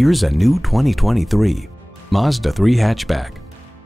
Here's a new 2023 Mazda 3 hatchback.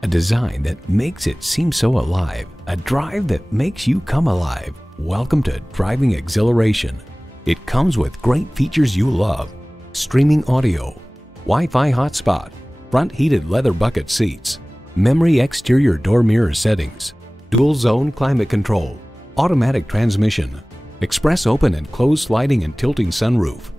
A design that makes it seem so alive. A drive that makes you come alive. Welcome to driving exhilaration. It comes with great features you love. Streaming audio, Wi-Fi hotspot, front heated leather bucket seats, memory exterior door mirror settings, dual zone climate control, automatic transmission, express open and closed sliding and tilting sunroof,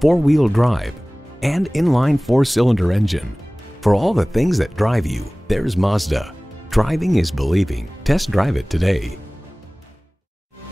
four-wheel drive, and inline four-cylinder engine. For all the things that drive you, there's Mazda. Driving is believing. Test drive it today.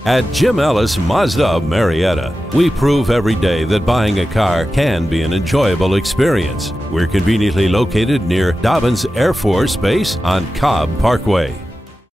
At Jim Ellis Mazda of Marietta, we prove every day that buying a car can be an enjoyable experience. We're conveniently located near Dobbins Air Force Base on Cobb Parkway.